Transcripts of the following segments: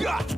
Gotcha!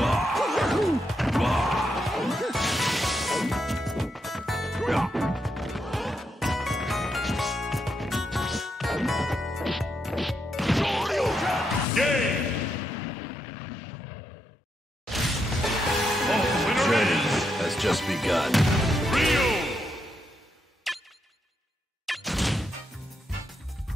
Wow.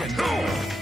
and go!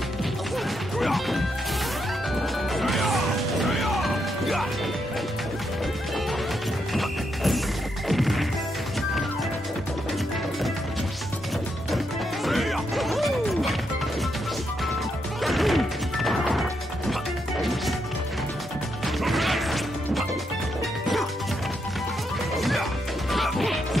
Game!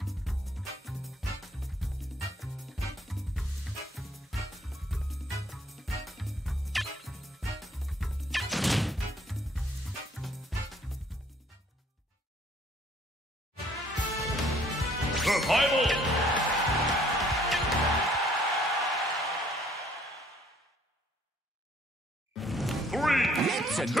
Three, two,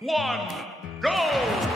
one, go!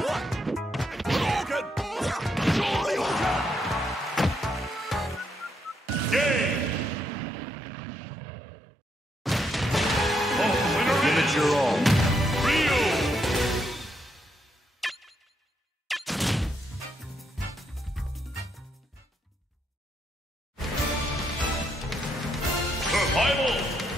What?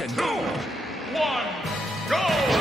action. Two, one, go!